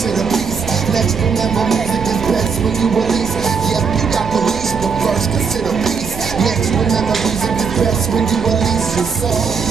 Next, remember music is best when you release. Yep, you got the least, but first consider peace. Next, remember music is best when you release your soul.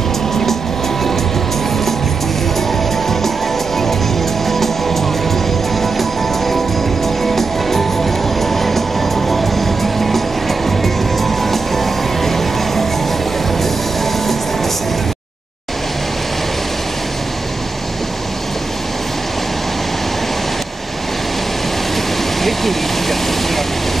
Hep böyle yapacağız.